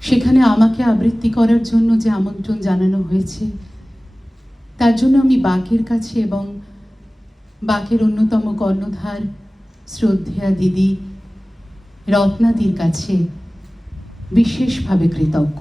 সেখানে আমাকে আবৃত্তি করার জন্য যে আমন্ত্রণ জানানো হয়েছে, তার জন্য আমি বাকের কাছে এবং বাকের অন্যতম কর্ণধার শ্রদ্ধেয়া দিদি রত্নাদির কাছে বিশেষভাবে কৃতজ্ঞ।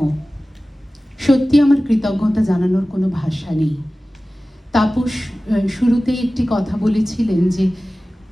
সত্যি আমার কৃতজ্ঞতা জানানোর কোনো ভাষা নেই। তাপস শুরুতেই একটি কথা বলেছিলেন যে,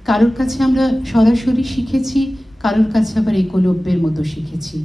কারোর কাছে আমরা সরাসরি শিখেছি কারোর কাছে আবার একলব্যের মতো শিখেছি।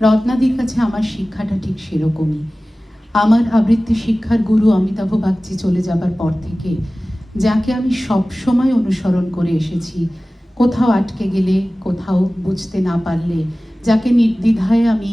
রত্নাদির কাছে আমার শিক্ষাটা ঠিক সেরকমই। আমার আবৃত্তি শিক্ষার গুরু অমিতাভ বাগচি চলে যাবার পর থেকে, যাকে আমি সব সময় অনুসরণ করে এসেছি, কোথাও আটকে গেলে, কোথাও বুঝতে না পারলে, যাকে নির্দ্বিধায় আমি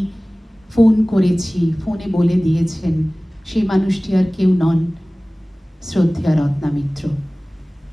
ফোন করেছি, ফোনে বলে দিয়েছেন, সেই মানুষটি আর কেউ নন শ্রদ্ধেয়া রত্না মিত্র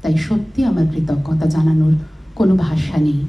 তাই সত্যি আমার কৃতজ্ঞতা জানানোর কোনো ভাষা নেই।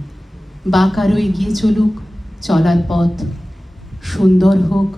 বা কারও এগিয়ে চলুক, চলার পথ সুন্দর হোক,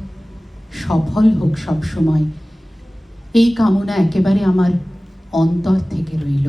সফল হোক সব সময়। এই কামনা একেবারে আমার অন্তর থেকে রইল।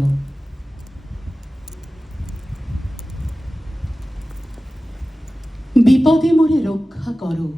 বিপদে মোরে রক্ষা করো,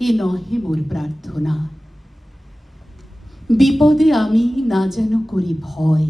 এ নহে মোর প্রার্থনা। বিপদে আমি না যেন করি ভয়।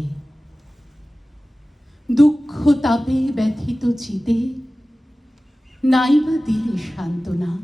দুঃখ তাপে ব্যথিত চিতে, নাইবা দিলে সান্ত্বনা।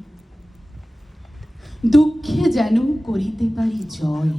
দুঃখে যেন করিতে পারি জয়।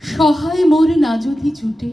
সহায় মোর না যদি জুটে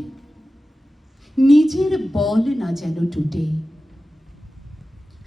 নিজের বল না যেন টুটে।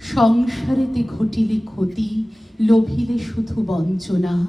সংসারেতে ঘটিলে ক্ষতি, লোভিলে শুধু বঞ্চনা।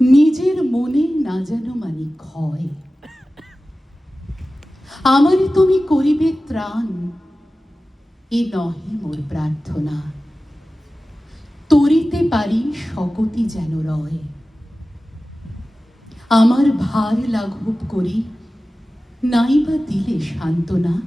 নিজের মনে না যেন মানি ক্ষয় আমারই তুমি করিবে ত্রাণ। এ নহে মোর প্রার্থনা। তরিতে পারি শকতি যেন রয়। আমার ভার লাঘব করি নাইবা দিলে সান্ত্বনা।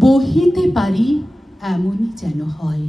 বহিতে পারি এমনই যেন হয়।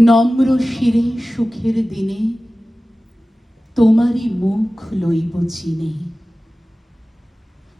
নম্র শিরে সুখের দিনে তোমারই মুখ লইব চিনে।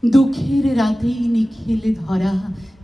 দুঃখের রাতেই নিখিল ধরা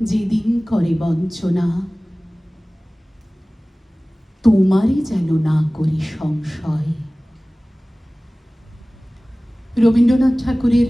যেদিন করে বঞ্চনা। তোমারই যেন না করি সংশয়। রবীন্দ্রনাথ ঠাকুরের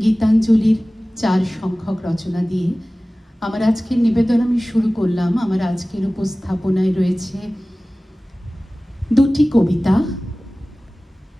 গীতাঞ্জলির চার সংখ্যক রচনা দিয়ে আমার আজকের নিবেদন আমি শুরু করলাম। আমার আজকের উপস্থাপনায় রয়েছে দুটি কবিতা,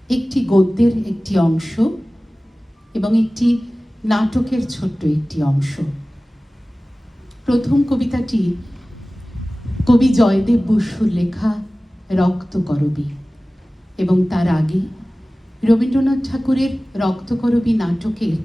একটি গদ্যের একটি অংশ এবং একটি নাটকের ছোট্ট একটি অংশ। প্রথম কবিতাটি কবি জয়দেব বসুর লেখা রক্ত করবী এবং তার আগে রবীন্দ্রনাথ ঠাকুরের রক্তকরবী নাটকের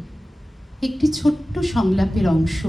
একটি ছোট্ট সংলাপের অংশ,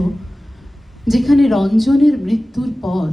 যেখানে রঞ্জনের মৃত্যুর পর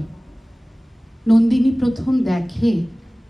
নন্দিনী প্রথম দেখে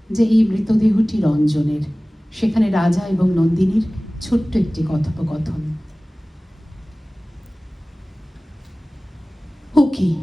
যে এই মৃতদেহটি রঞ্জনের। সেখানে রাজা এবং নন্দিনীর ছোট্ট একটি কথোপকথন ও কি?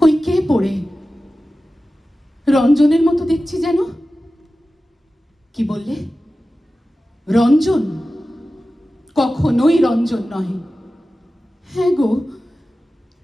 ওই কে পড়ে? রঞ্জনের মতো দেখছি যেন। কি বললে? রঞ্জন? কখনোই রঞ্জন নয় হ্যাঁ গো,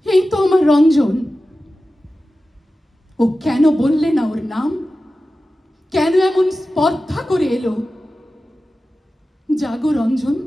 এই তো আমার রঞ্জন। ও কেন বললে না ওর নাম? কেন এমন স্পর্ধা করে এলো? জাগো রঞ্জন,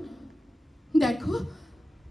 দেখো,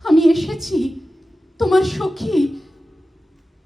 আমি এসেছি। তোমার সখী?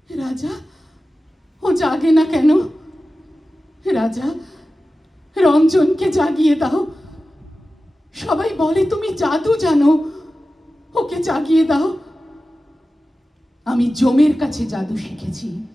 রাজা, ও জাগে না কেন? রাজা, রঞ্জনকে জাগিয়ে দাও। সবাই বলে, তুমি জাদু জানো। ওকে জাগিয়ে দাও। আমি জমের কাছে জাদু শিখেছি।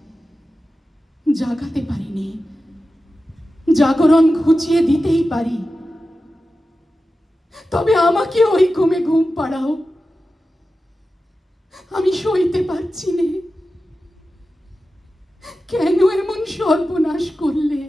জাগাতে পারিনি। জাগরণ ঘুচিয়ে দিতেই পারি। তবে আমাকে ওই ঘুমে ঘুম পাড়াও। আমি সইতে পারছি নে। কেন এমন সর্বনাশ করলে?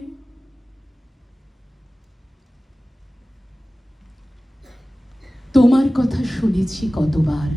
তোমার কথা শুনেছি কতবার।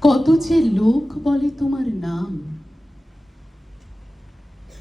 কত যে লোক বলে তোমার নাম।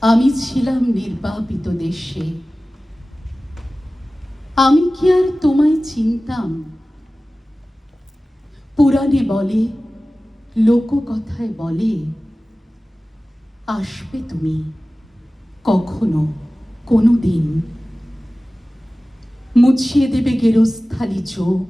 আমি ছিলাম নির্বাপিত দেশে। আমি কি আর তোমায় চিনতাম? পুরাণে বলে, লোককথায় বলে, আসবে তুমি কখনো কোনো দিন মুছিয়ে দেবে গেরস্থালি চোখ,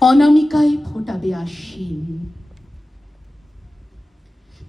অনামিকায় ফোটাবে আশ্বিন।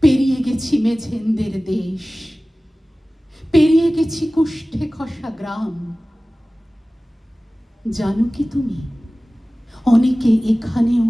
পেরিয়ে গেছি মেঝেন্দের দেশ, পেরিয়ে গেছি কুষ্ঠে খসা গ্রাম। জানো কি তুমি? অনেকে এখানেও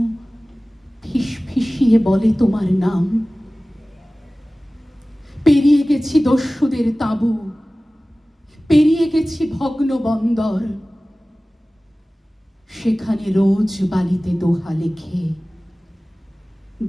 ফিস ফিসিয়ে বলে তোমার নাম। পেরিয়ে গেছি দস্যুদের তাঁবু, পেরিয়ে গেছি ভগ্ন বন্দর সেখানে রোজ বালিতে দোহা লেখে,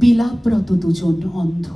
বিলাপরত দুজন অন্ধ।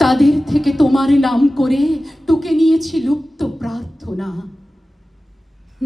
তাদের থেকে তোমার নাম করে টুকে নিয়েছি লুপ্ত প্রার্থনা।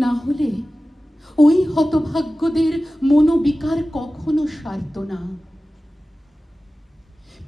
না হলে ওই হতভাগ্যদের মনোবিকার কখনো সারত না।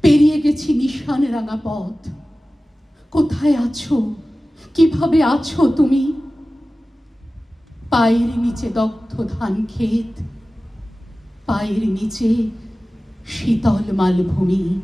পেরিয়ে গেছি নিশান রাঙা পথ। কোথায় আছো? কীভাবে আছো তুমি? পায়ের নিচে দগ্ধ ধান ক্ষেত, পায়ের নিচে শীতল মালভূমি।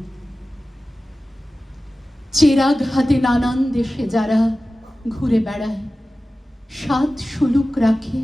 চেরাগ হাতে নানান দেশে যারা ঘুরে বেড়ায়, সাত সুলুক রাখে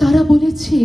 তারা বলেছে,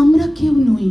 আমরা কেউ নই।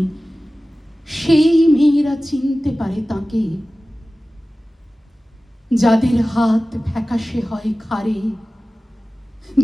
সেই মেয়েরা চিনতে পারে তাকে। যাদের হাত ফ্যাকাশে হয় খারে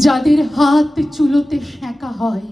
যাদের হাত চুলোতে সেঁকা হয়,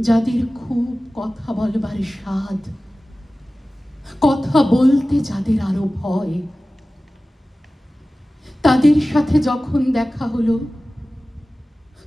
যাদের খুব কথা বলবার স্বাদ, কথা বলতে যাদের আরও ভয়। তাদের সাথে যখন দেখা হলো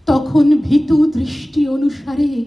তখন ভীতু দৃষ্টি অনুসারে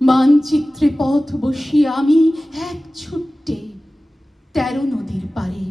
মানচিত্রে পথ বসিয়ে আমি এক ছুট্টে তেরো নদীর পারে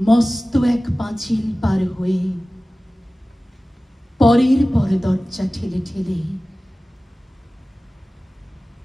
মস্ত এক পাঁচিল পার হয়ে পরের পর দরজা ঠেলে ঠেলে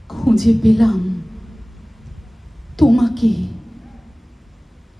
খুঁজে পেলাম তোমাকে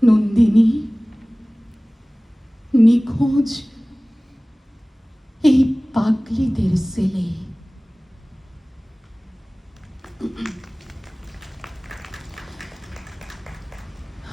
নন্দিনী। নিখোঁজ পাগলিদের সেলে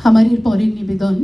আমার এর পরের নিবেদন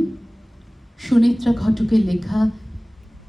সুনেত্রা ঘটকের লেখা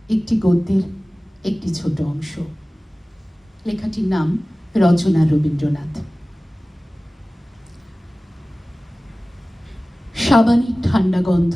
একটি গদ্যের একটি ছোট অংশ লেখাটির নাম রচনা রবীন্দ্রনাথ সাবানের ঠান্ডা গন্ধ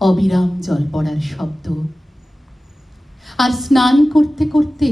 অবিরাম জল পড়ার শব্দ আর স্নান করতে করতে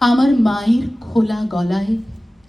আমার মায়ের খোলা গলায়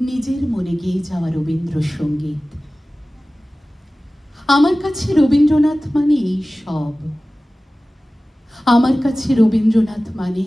নিজের মনে গিয়ে যাওয়া রবীন্দ্রসঙ্গীত। আমার কাছে রবীন্দ্রনাথ মানে এই সব। আমার কাছে রবীন্দ্রনাথ মানে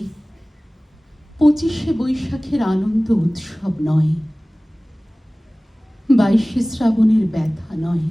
পঁচিশে বৈশাখের আনন্দ উৎসব নয়, বাইশে শ্রাবণের ব্যথা নয়।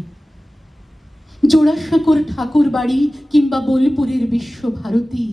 জোড়াসাঁকোর ঠাকুর বাড়ি কিংবা বোলপুরের বিশ্বভারতী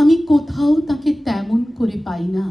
আমি কোথাও তাকে তেমন করে পাই না,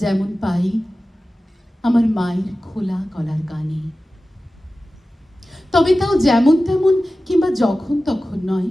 যেমন পাই আমার মায়ের খোলা গলার গানে তবে তাও যেমন তেমন কিংবা যখন তখন নয়।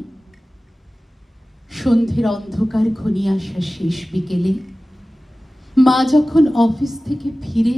সন্ধ্যের অন্ধকার ঘনিয়ে আসা শেষ বিকেলে মা যখন অফিস থেকে ফিরে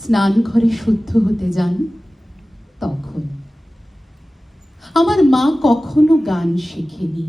স্নান ঘরে শুদ্ধ হতে যান, তখন। আমার মা কখনো গান শেখেনি।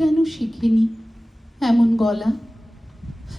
কেন শেখেনি? এমন গলা।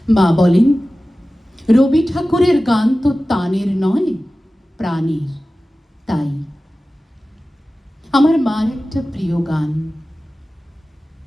মা বলেন, রবি ঠাকুরের গান তো তানের নয়, প্রাণের। তাই আমার মার একটা প্রিয় গান।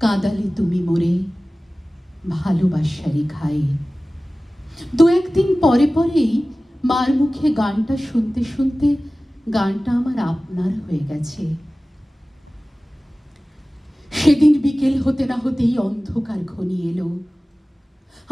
কাঁদালে তুমি মোরে, ভালোবাসারি খায়ে দু একদিন পরে পরেই মার মুখে গানটা শুনতে শুনতে গানটা আমার আপনার হয়ে গেছে। সেদিন বিকেল হতে না হতেই অন্ধকার ঘনিয়ে এলো।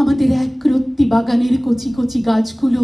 আমাদের এক রত্তি বাগানের কচি কচি গাছগুলো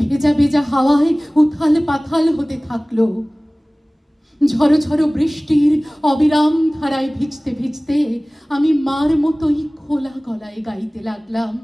ভেজা ভেজা হাওয়ায় উথাল পাথাল হতে থাকল। ঝড়ো ঝড়ো বৃষ্টির অবিরাম ধারায় ভিজতে ভিজতে আমি মার মতোই খোলা গলায় গাইতে লাগলাম।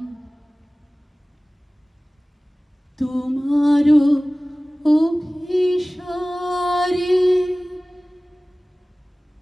তোমারও অভিসারে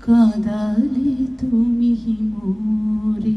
কাঁদালে তুমি মোরে।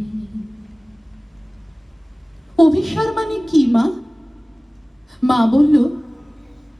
অভিসার মানে কি, মা? মা বলল,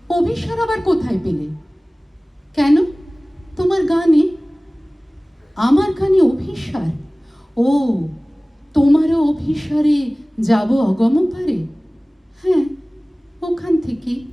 অভিসার আবার কোথায় পেলে? কেন? তোমার গানে? আমার গানে অভিসার? ও, তোমারও অভিসারে যাব অগম পারে? হ্যাঁ ওখান থেকে।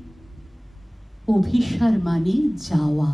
অভিসার মানে যাওয়া।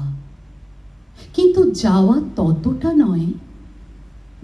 কিন্তু যাওয়া ততটা নয়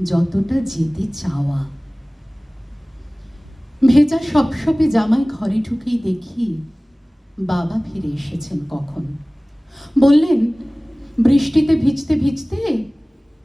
যতটা যেতে চাওয়া। ভেজা সপসপে জামাই ঘরে ঢুকেই দেখি বাবা ফিরে এসেছেন কখন। বললেন, বৃষ্টিতে ভিজতে ভিজতে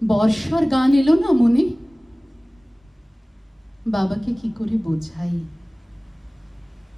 বর্ষার গান এলো না মনে? বাবাকে কি করে বোঝাই?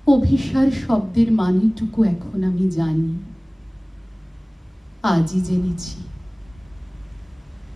অভিসার শব্দের মানেটুকু এখন আমি জানি। আজই জেনেছি।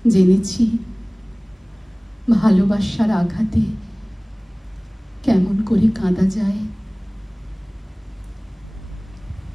জেনেছি ভালোবাসার আঘাতে কেমন করে কাঁদা যায়।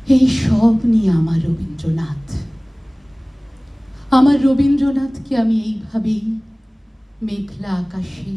এই সব নিয়ে আমার রবীন্দ্রনাথ। আমার রবীন্দ্রনাথকে আমি এইভাবেই মেঘলা আকাশে,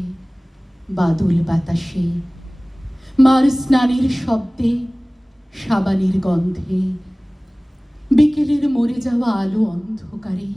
বাদল বাতাসে মার স্নানের শব্দে সাবানের গন্ধে। বিকেলের মরে যাওয়া আলো অন্ধকারে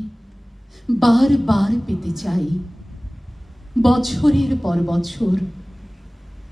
বারবার পেতে চাই। বছরের পর বছর,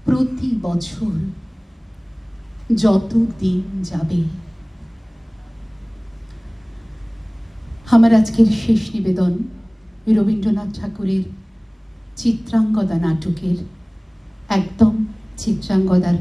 প্রতি বছর যত দিন যাবে। আমার আজকের শেষ নিবেদন রবীন্দ্রনাথ ঠাকুরের চিত্রাঙ্গদা নাটকের একদম চিত্রাঙ্গদার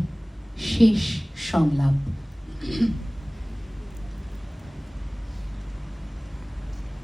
শেষ সংলাপ।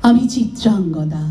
আমি চিত্রাঙ্গদা,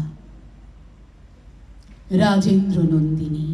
রাজেন্দ্র নন্দিনী।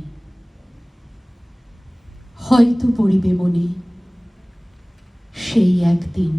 হয়তো পড়িবে মনে সেই একদিন,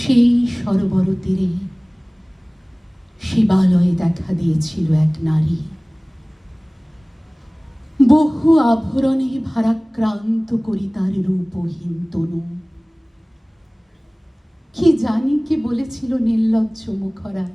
সেই সরোবর তীরে শিবালয়ে দেখা দিয়েছিল এক নারী। বহু আভরণে ভারাক্রান্ত করি তার রূপহীন তনু। কি জানি কে বলেছিল নির্লজ্জ মুখরা।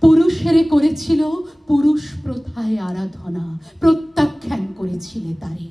পুরুষেরে করেছিল পুরুষ প্রথায় আরাধনা, প্রত্যাখ্যান করেছিলে তারে।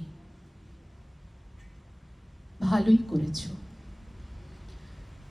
ভালোই করেছ।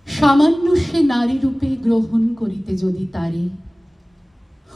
সামান্য সে নারী রূপে গ্রহণ করিতে যদি তারে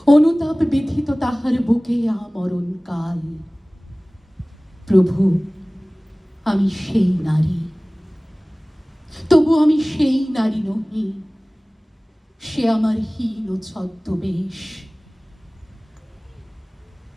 অনুতাপ বিধিত তাহার বুকে আমরণ কাল। প্রভু, আমি সেই নারী। তবু আমি সেই নারী নহি, সে আমার হীন ছদ্মবেশ।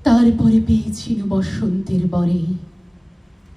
তারপরে পেয়েছিল বসন্তের বরে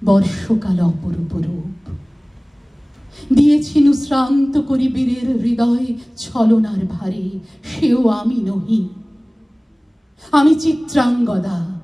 বর্ষকাল অপরূপ রূপ। দিয়েছিল শ্রান্ত করি বীরের হৃদয় ছলনার ভারে, সেও আমি নহি। আমি চিত্রাঙ্গদা।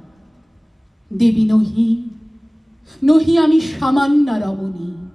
দেবী নহি নহি আমি সামান্য রমণী।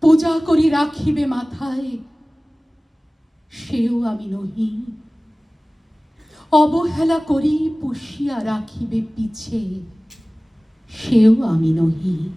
পূজা করি রাখিবে মাথায়, সেও আমি নহি। অবহেলা করি পুষিয়া রাখিবে পিছে, সেও আমি নহি।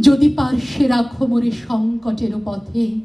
যদি পার্শ্বে রাখো মোরে সংকটের পথে,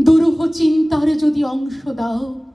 দুরূহ চিন্তার যদি অংশ দাও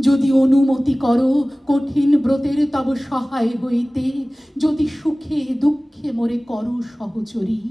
যদি অনুমতি করো, কঠিন ব্রতের তব সহায় হইতে। যদি সুখে দুঃখে মোরে করো সহচরী।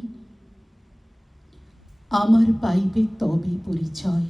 আমার পাইবে তবে পরিচয়।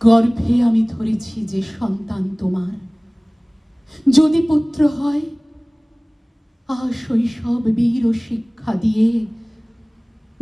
গর্ভে আমি ধরেছি যে সন্তান তোমার। যদি পুত্র হয় আ শৈশব বীর শিক্ষা দিয়ে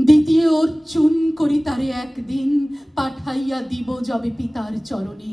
দ্বিতীয় অর্জুন করি তারে একদিন, পাঠাইয়া দিব যবে পিতার চরণে।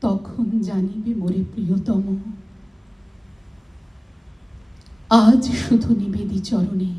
তখন জানিবে মোরে প্রিয়তম, আজ শুধু নিবেদি চরণে।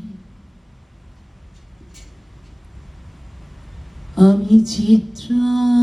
আমি চিত্রাঙ্গদা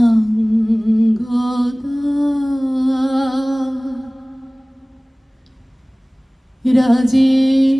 রাজেন্দ্র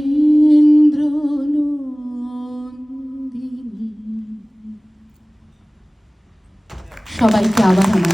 সবাইকে আবার